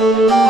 Música